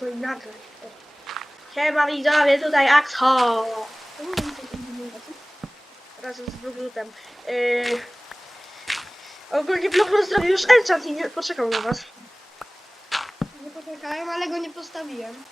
No i nagraj. O. Siema widzowie, tutaj Axho! Razem z Bluglutem. Yy... Ogólnie Bluglut zrobił już enchant i nie poczekał na was. Nie poczekałem, ale go nie postawiłem.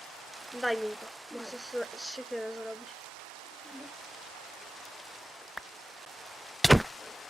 Daj mi to. Muszę z siekierę zrobić.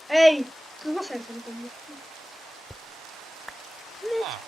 Ej, to chyba sercem to było.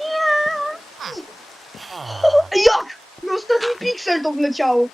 Ej, jak? No ostatni piksel to wleciało.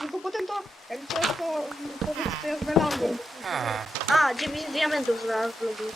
Tylko potem to, jak to, to powiedz, to ja znalazłem. A, 9 diamentów znalazł Bluglut.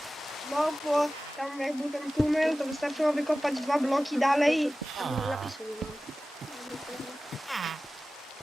No, bo tam jak był ten tunel, to wystarczyło wykopać dwa bloki dalej. Tam lapisu nie mam.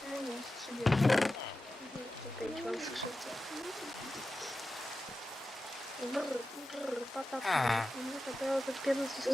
No nie, strzeliłem. Pięć mam w skrzynce.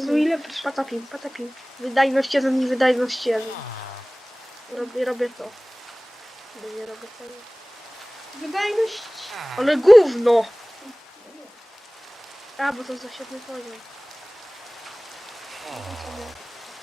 No ile. Patapim, patapim. Wydajność jeden i wydajność jeden. Robię, robię to. Nie robię tego. Wydajność. Ale gówno! A, bo to za siódmy poziom.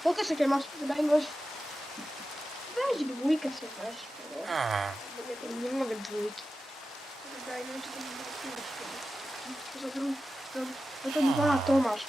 Pokaż jakie masz wydajność. Weź dwójkę sobie weź. Nie, nie mogę dwójki. Wydajność to nie Za dru- za- No to dwa, to masz.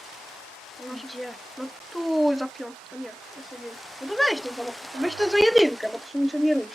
To masz Gdzie? No tu za piątkę, nie, to sobie. No to weź to, za- weź to za jedynkę, bo to się muszę nie rusz.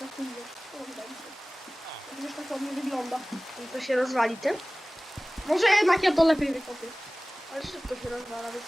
Za chwilę. O, wydaje mi się. Wiesz, tak ładnie wygląda. I to się rozwali tym? Może jednak ja to lepiej wykopię. Ale szybko się rozwala, więc...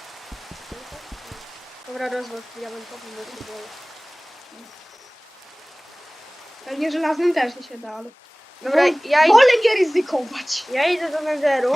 Dobra, rozwój diamentowy, bo się boję. Pewnie żelaznym też nie się da, ale... Dobra, Wol- ja, id- Wolę nie ryzykować. ja idę do Netheru.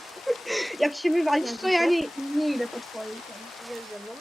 Jak się wywalisz, to ja nie, nie idę po. Gdzie jest ze mną?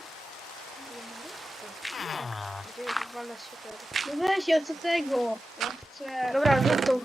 Gdzie jest walna świetla? No weź, ja chcę tego. Ja chcę... Dobra, zrób tą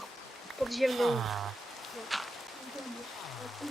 podziemną...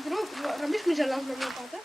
Zrób, robisz mi żelazną łopatę?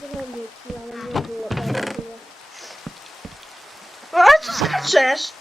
Zrobię ci, ale nie było. Co skaczesz?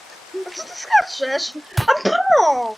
A co ty skaczesz? A pro!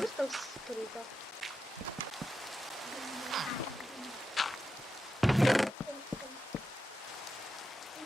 Został skryta.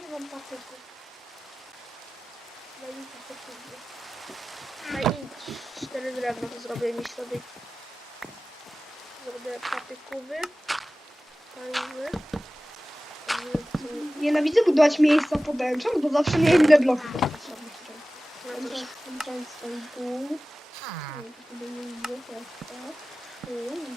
Nie mam patyku. Daj mi patyku. Daj mi cztery drewno, to zrobię mi sobie. Zrobię patykowy. Parówy. Nienawidzę budować miejsca pod enchant, bo zawsze nie ile bloków.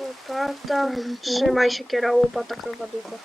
Łopata. Trzymaj się kiera łopata krowa ducha.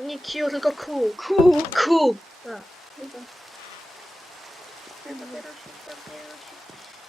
Nie Q, tylko Q. Q. Tak.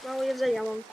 Mało jedzenia mam.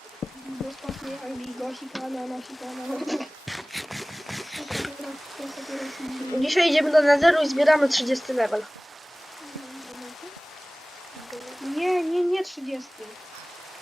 Ananasika, ananasika. Dzisiaj idziemy do Netheru i zbieramy 30 level. Nie, nie, nie 30.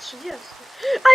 30.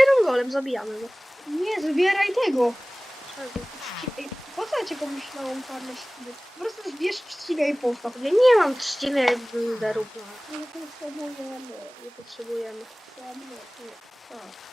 Iron Golem, zabijamy go. Nie, zbieraj tego. Czego? Ej, Po co ja cię pomyślałam parę szkody? Po prostu zbierz trzcinę i postaw. Ja nie mam trzciny Netheru. No, Nie potrzebujemy. nie potrzebujemy. Potrzebujemy.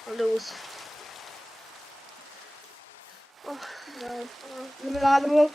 Ale us. Ladło.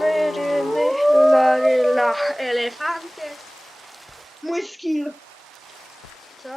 Ryby, laryla, elefanty. Mój skill. Co?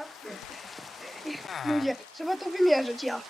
Ludzie, trzeba to wymierzyć, ja.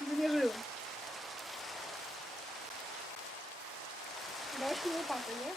Wymierzyłem. Dałeś mi łopatę, nie?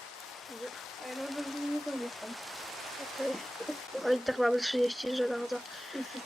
A ja nawet nie korzystam. Okej. O i tak mamy 30 żelaza.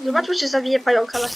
Zobaczmy, czy zabije pająka na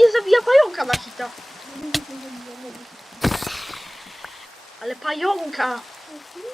to nie zabija pająka na hita? Ale pająka!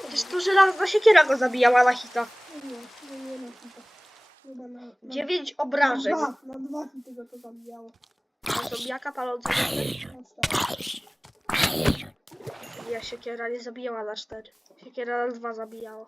Przecież to żelazna siekiera go zabijała na hita. Dziewięć Na obrażeń. dwa, na dwa ci tego to zabijało. Zombiaka paląca Na. Ja siekiera nie zabijała na cztery. Siekiera na dwa zabijała.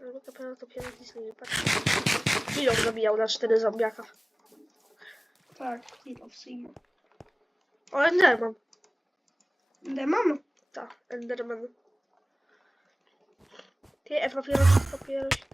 Ale dopiero dopiero nic nie patrz. On zabijał na cztery zombiaka? Tak, Kill of Sigma. O, Enderman. Demon? Tak, Enderman. Ty, e, papierosik, papierosik.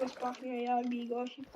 Bezpłatnie, ja bigosik.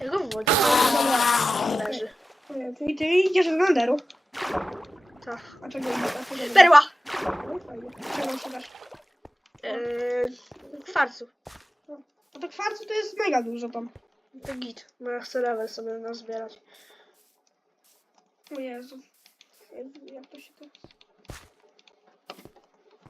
Ja go w wodzie. Leży. Ty, ty idziesz do Nenderu. Tak. A czego idziesz? Perła! No. Czego szukasz? Eee, kwarcu. To kwarcu to jest mega dużo tam. To git. No ja chcę level sobie nazbierać. O Jezu. Jezu, jak to się to...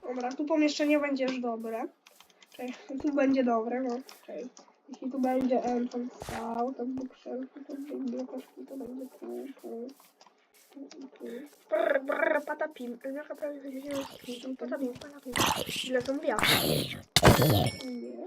Dobra, tu pomieszczenie będzie już dobre. Czekaj, tu będzie dobre, no. Jeśli tu będzie stał, to bookshelfy, to biblioteczki, to będzie tu, tu. Brr, brr, patapim. Jaka prawie Patapim, patapim. Ile to mówiła? Nie,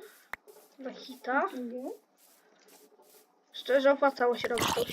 Na hita. nie. Szczerze opłacało się robić tą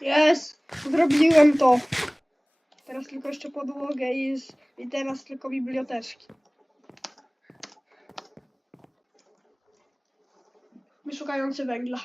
Jest! Zrobiłem to! Teraz tylko jeszcze podłogę i, jest, i teraz tylko biblioteczki. Wyszukający węgla.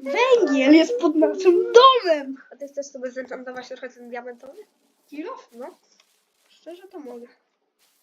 Węgiel jest pod naszym domem! A ty chcesz sobie zenchantować trochę ten diamentowy? Kilo? No. Szczerze to mogę.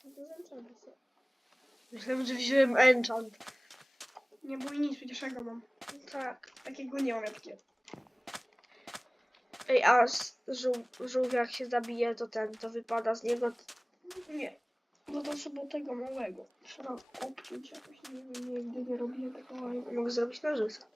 Zenchantuj sobie. Myślałem, że wziąłem enchant. Nie bój nic, przecież ja go mam. Tak. Takiego nie mam jak ty. Ej, a żół, żółw jak się zabije, to ten, to wypada z niego. Nie. No to trzeba tego małego. Trzeba obciąć jakoś. Nie wiem, nigdy nie robiłem tego małego. Mogę zrobić nożyce.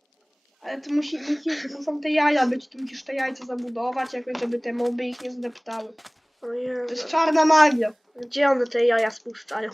Ale to musi, musi, muszą te jaja być, tu musisz te jajca zabudować jakoś, żeby te moby ich nie zdeptały. To jest czarna magia. Gdzie one te jaja spuszczają?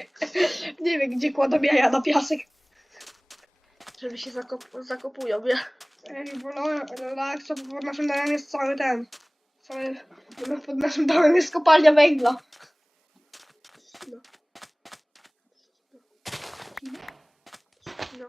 Nie wiem, gdzie kładą jaja na piasek. Żeby się zakop zakopują, nie? Ej, bo no, relaksa, bo pod naszym domem jest cały ten. Cały, bo pod naszym domem jest kopalnia węgla. No. No.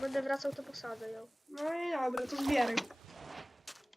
Będę wracał, to posadzę ją. No i dobra, to zbieraj.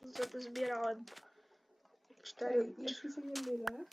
Z zbierałem. Cztery. Jeśli się nie mylę.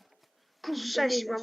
Sześć mam.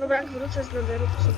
Dobra, jak wrócę z nederu, to sobie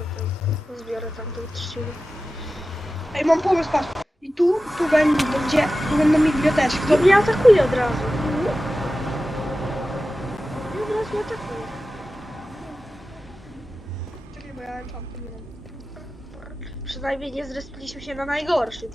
tam zbiorę tamtą trzcinę. Ej, mam pomysł, patrz. I tu, tu będą, gdzie? Tu będą biblioteczki. To mnie atakuje od razu. Nie atakuje. Czekaj, bo ja enchantu nie mam. Przynajmniej nie zrespiliśmy się na najgorszym.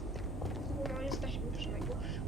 No, jesteśmy już najgorszy.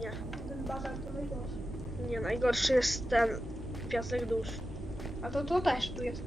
Nie, Ten bazar to najgorszy. nie, najgorszy jest ten piasek dusz. A to, to też tu jest.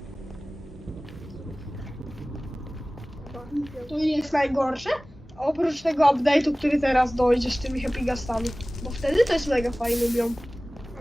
To jest najgorsze. A oprócz tego update'u, który teraz dojdzie z tymi happy gastami. Bo wtedy to jest mega fajny biom.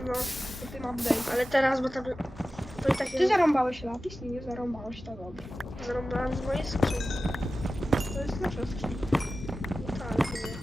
No, Tym update. ale teraz, bo tam... To i tak Ty jest... zarąbałeś lapis? Nie, nie zarąbałeś, to dobrze. Zarąbałem z mojej skrzynki. To jest nasza skrzynka. No tak, nie.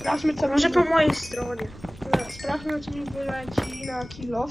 Sprawdźmy co Może mi po mojej stronie. Sprawdźmy co mi wyleci na kilo.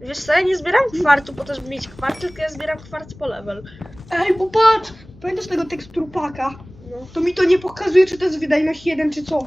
Wiesz co, ja nie zbieram kwartu po to, żeby mieć kwart, tylko ja zbieram kwarc po level. Ej, bo patrz! Pamiętasz tego teksturpaka? No. To mi to nie pokazuje, czy to jest wydajność 1, czy co.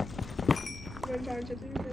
Wiedziałem, cię, to nie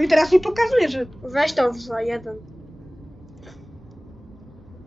No i teraz mi pokazuje, że Weź to za jeden.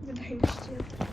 wydajność 1.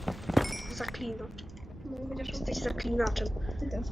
Zaklinacz. No chociaż Jesteś zaklinaczem. ty to masz.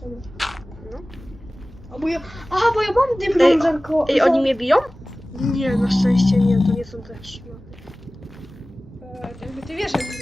No. A bo ja, a, bo ja mam dym Ej, żarko. Ej, oni mnie biją? Nie, na szczęście nie, to nie są te szmaty. E, jakby ty wiesz, jakby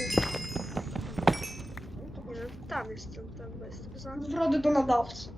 Nie, Tam jest ten, ten bez. Za... zwroty do nadawcy.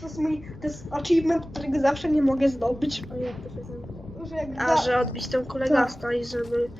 To jest mój, to jest achievement, którego zawsze nie mogę zdobyć. A jak to się nazywa? Że jak A, da- że odbić tą kulę Tak. gasta i żeby...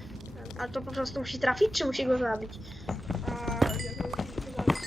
A to po prostu musi trafić, czy musi go zabić? A, ja to muszę zaraz.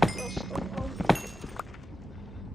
Prosto, o.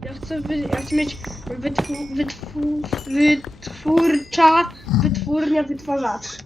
Ja chcę, wy, ja chcę mieć wytwu, wytwu, wytwórcza wytwórnia wytwarzaczy.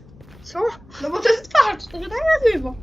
Co? No bo to jest wytwarzacz, to się tak nazywa.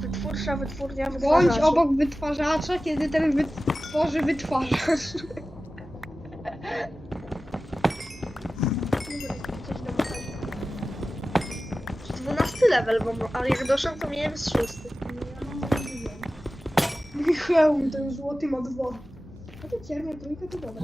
Wytwórcza, wytwórnia, Bądź wytwarzacz. obok wytwarzacza, kiedy ten wytworzy wytwarzacz. Dwunasty level, bo ale jak doszedłem, to miałem z szósty. Hełm, ten złoty ma dwa. A to ciernia trójka to dobra.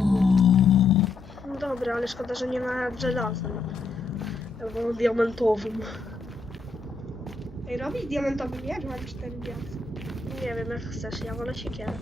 No dobra, ale szkoda, że nie ma żelaza. Albo diamentowym. Robisz diamentowy miecz, mam cztery diamenty. Nie wiem, jak chcesz, ja wolę siekierę.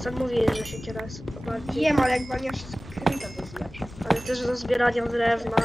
Sam mówiłeś, że siekiera jest bardziej... Wiem, ale jak baniasz skryta to lepsze. Ale też do zbierania drewna.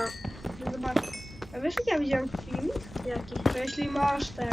No Zobacz. A wiesz, jak ja widziałem film? Jaki? że jeśli masz ten,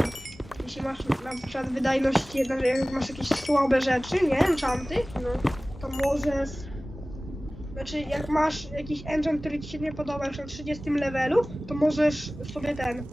jeśli masz na przykład wydajność jedna, że jak masz jakieś słabe rzeczy, nie, enchanty, No, to możesz, znaczy jak masz jakiś enchant, który ci się nie podoba już na 30 levelu, to możesz sobie ten,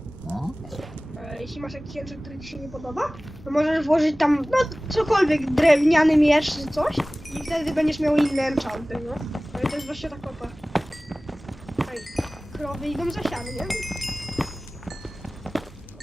jeśli masz jakiś enchant, który ci się nie podoba, to możesz włożyć tam, no cokolwiek, drewniany miecz czy coś i wtedy będziesz miał inne enchanty, no. No i to jest właśnie tak opa. Ej, krowy idą za siano, nie?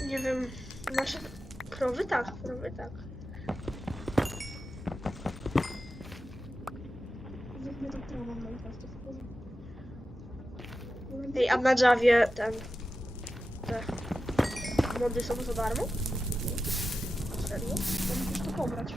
nie wiem, nasze krowy tak, krowy tak. Zróbmy to Minecrafcie. Ej, a na Javie ten... Te mody są za darmo? Serio? To musisz to pobrać.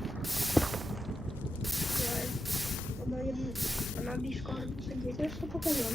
A Na, na Discord też to pokazałem.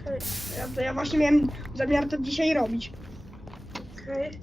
Okej, Ja, to ja właśnie miałem zamiar to dzisiaj robić. okej.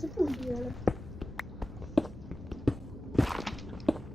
Co później, ale...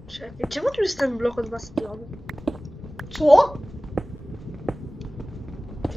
Czekaj, czemu tu jest ten blok od bastionu? Co?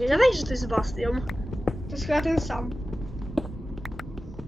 Nie że to jest bastion. To jest chyba ten sam.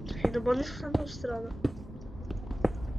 Czekaj, no bo on jest w tamtą stronę.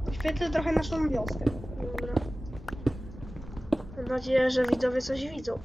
Oświetlę trochę naszą wioskę. Dobra. Mam nadzieję, że widzowie coś widzą.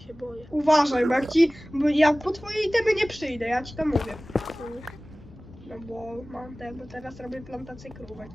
Się boję. Uważaj, bo jak ci... Bo ja po twojej temy nie przyjdę, ja ci to mówię. No bo mam te, bo teraz robię plantację krówek.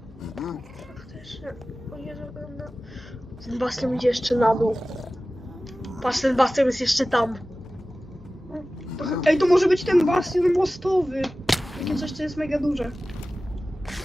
Faktycznie. O Jezu, no. Ten bastion idzie jeszcze na dół. Patrz, ten bastion jest jeszcze tam. To, ej, to może być ten bastion mostowy. Takie coś, co jest mega duże.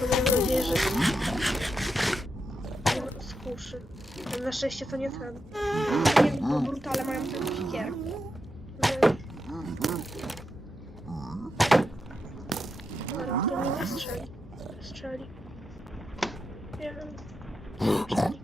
To mam nadzieję, że... Nie skuszy. Na szczęście to nie ten. Nie wiem, bo brutale mają ten sikier. Nie. Dobra, to mnie nie strzeli. Strzeli. Nie wiem. Strzeli.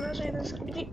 Leży jeden z ludzi.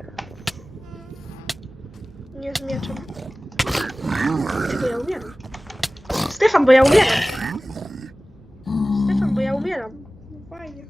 Nie z mieczem. Ty, bo ja umieram. Stefan, bo ja umieram. Stefan, bo ja umieram. No fajnie.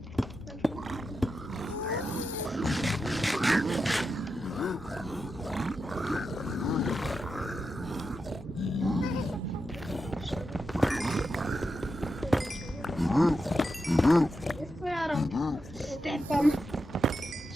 Jest twoja rąka. Stefan.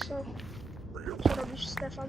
Co? Co robisz, Stefan?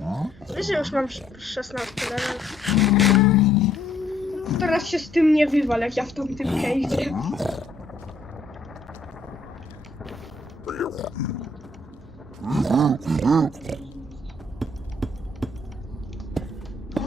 Wiesz, że już mam 16 level. Teraz się z tym nie wywal, jak ja w tamtym cave'ie.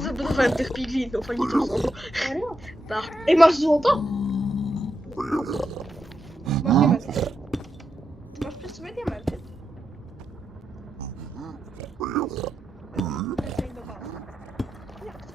Zabudowałem tych piglinów, oni tu są. Serio? Tak. Ej, masz złoto? Masz diamenty. Ty masz przy sobie diamenty. Do was. Jak chcę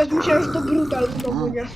Jezu, myślałem, że to brutal znowu, nie?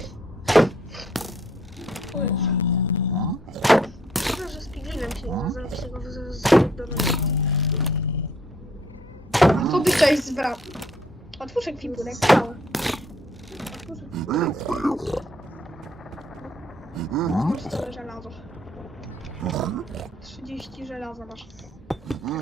Szkoda, że z piglinem się nie zaraz tego z- z- z- do nas. A co ty chciałeś zbrać? Otwórz ekwipunek. Cały. Otwórz ekwipunek. Masz całe żelazo. 30 żelaza masz.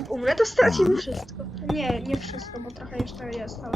Umrę, to stracimy wszystko. Nie, nie wszystko, bo trochę jeszcze jest, ale...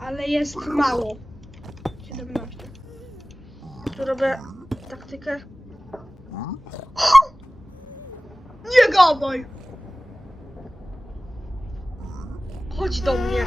Ale jest mało. 17. Tu robię taktykę. Nie gadaj! Chodź do mnie.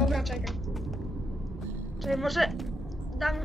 Dobra, czekaj. Czyli może dam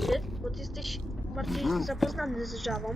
ty, bo ty jesteś bardziej zapoznany z Javą.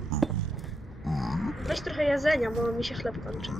Weź trochę jedzenia, bo mi się chleb kończy.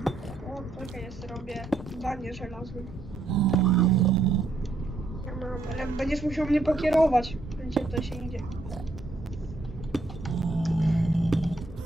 O, czekaj, jest robię banie żelaznym. Ale będziesz musiał mnie pokierować. Będzie to się idzie.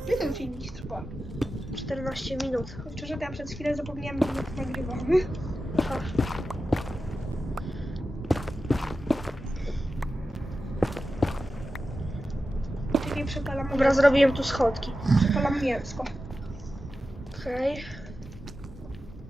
Gdzie ten filmik trwa? 14 minut. Szczerze, ja przez chwilę zapomniałem, że nagrywamy. Aha. Czyli przepalam, Dobra, zrobiłem tu schodki. przepalam mięsko. Okej.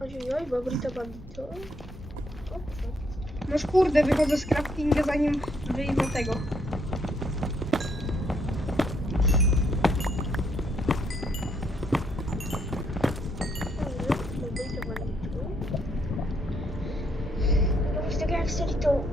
Ojoj, Bobrito Bandito. O, Noż kurde, wychodzę z craftinga zanim wyjmę tego. No tak jak chcieli tą...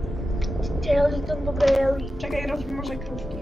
Teolitą Bobreli. Czekaj, rozmnożę krówki.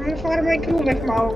Mam farmę krówek małą.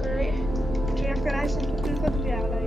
Okej. Czyli jak teraz tylko dwie, ale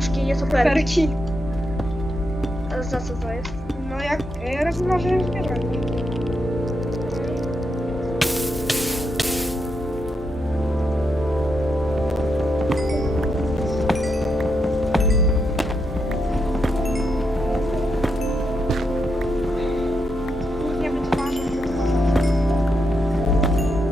Puszki nie to perki. A za co to jest? No jak e, rozmnożę zwierzęta.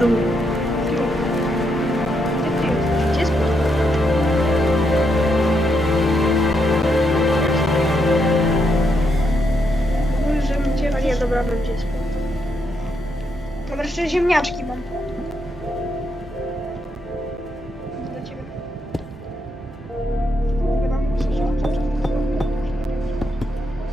Tam spadł. Gdzie jest Żebym cię A nie, dobra, będzie jest Dobra, jeszcze ziemniaczki mam.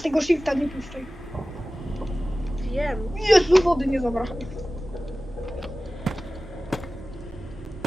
Teraz tego shifta nie puszczaj. Wiem. Jezu, wody nie zabrakło.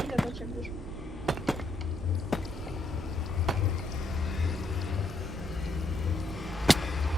Idę do ciebie już.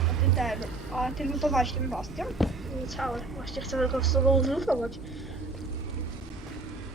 A ty ten, a ty lutowałeś ten bastion? Nie całe. Właśnie chcę tylko z sobą zlutować.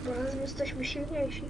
Bo razem jesteśmy silniejsi.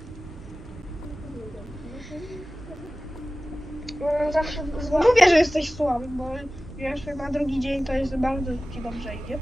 No, zawsze Bo z, mówię, że jesteś słaby, bo wiesz, na drugi dzień to jest bardzo ci dobrze idzie.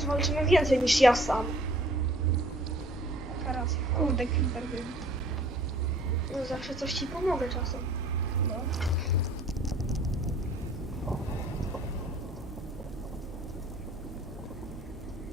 zwalczymy więcej niż ja sam. Taka racja. Kurde, creeper. No, zawsze coś ci pomogę czasem. No.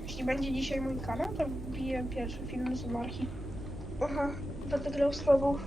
Jeśli będzie dzisiaj mój kanał, to wbiję pierwszy film z marki. Aha, będę grał z tobą.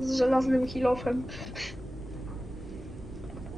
Z żelaznym kilofem.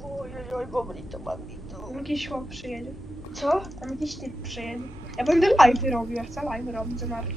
Oj, oj, oj, bobrito, bandito. Jakiś chłop przyjedzie. Co? Tam jakiś typ przyjedzie. Ja będę live robił, ja chcę live robić z marki.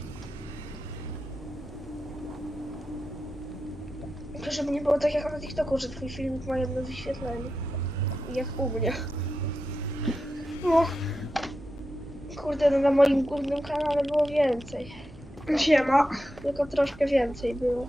Tylko żeby nie było tak jak na TikToku, że twój filmik ma jedno wyświetlenie. Jak u mnie. No. Kurde, no na moim głównym kanale było więcej. Siema. Tylko troszkę więcej było.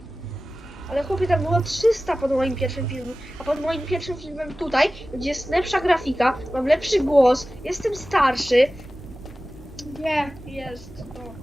Ale chłopie, tam było 300 pod moim pierwszym filmem. A pod moim pierwszym filmem tutaj, gdzie jest lepsza grafika, mam lepszy głos, jestem starszy. Nie, jest. O,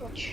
Chodź.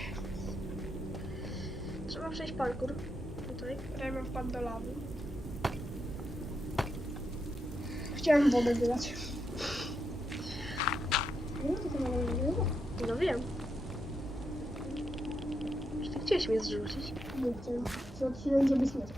Trzeba przejść parkour. Tutaj. Rejmen wpadł do lawy. Chciałem wodę wylać. No, to chyba nie było. No wiem. Chciałeś mnie zrzucić? Nie chciałem. Zatrzymałem, żeby śmiać.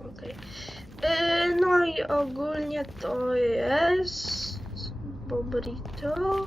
Okej. Yy, no i ogólnie to jest Bobrito.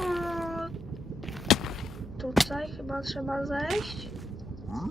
O, chyba trzeba zejść.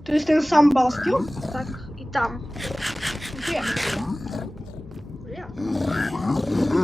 To jest ten sam bastion? Tak, i tam. Gdzie? No ja.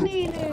Liny.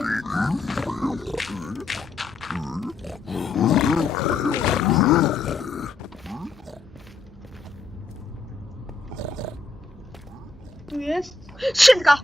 Tu jest? Skrzynka!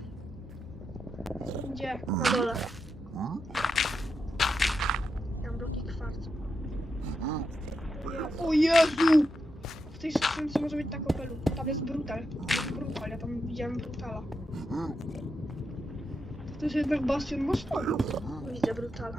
Gdzie? Na dole. Ja mam bloki kwarcu. O Jezu! W tej skrzynce może być ta kopelu. Tam jest brutal. Jest brutal, ja tam widziałem brutala. To jest jednak bastion mostowy. Widzę brutala.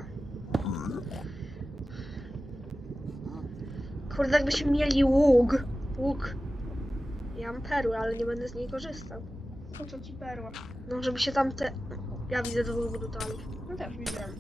Kurde, jakbyśmy mieli łuk. Łuk. Ja mam perły, ale nie będę z niej korzystał. Po co ci perła? No, żeby się tam te... Ja widzę dwóch brutalów. No też widziałem.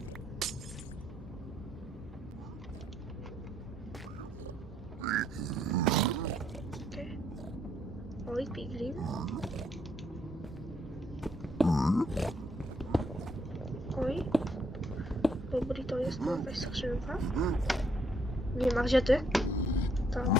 Okej. Oj, piglin. Oj. Dobry, to jest jakaś skrzynka. Nie ma, gdzie ty? Tam.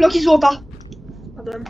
Bloki złota! Padłem.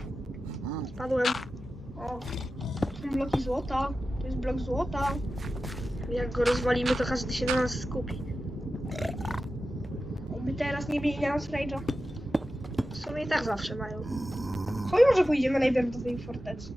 Spadłem. O, to są bloki złota. To jest blok złota. Jak go rozwalimy, to każdy się na nas skupi. By teraz nie mieli na nas rage'a. W sumie i tak zawsze mają. Chodź może pójdziemy najpierw do tej fortecy.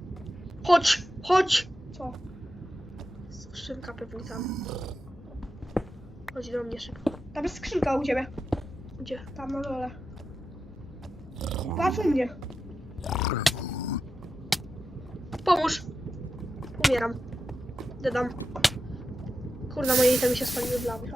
Chodź! Chodź! Co? Skrzynka pewnie tam. Chodź do mnie szybko. Tam jest skrzynka u ciebie. Gdzie? Tam na dole. Patrz u mnie. Pomóż! Umieram. Dodam. Kurna, moje itemy się spaliły w lawie.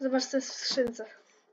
Zobacz, co jest w skrzynce.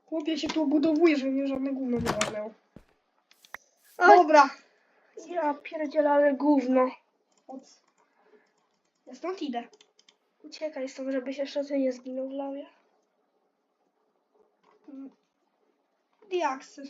Chłopie się tu obudowuje, żeby mnie żadne gówno nie ładnęło. Oj. Dobra. Ja pierdzielę, ale gówno. Ja stąd idę. Uciekaj stąd, żebyś jeszcze ty nie zginął w lawie. Diaksy.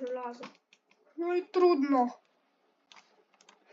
Żelazo. No i trudno.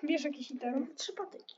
Bierz jakiś item. Trzy patyki.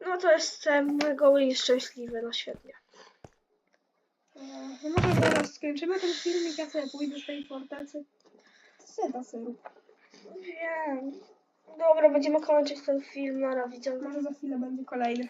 No to jestem goły i szczęśliwy, no świetnie. E, No może zaraz skończymy ten filmik, ja sobie pójdę z tej fortecy. Seta seru. Wiem. Dobra, będziemy kończyć ten film, na widzowie. Może za chwilę będzie kolejny.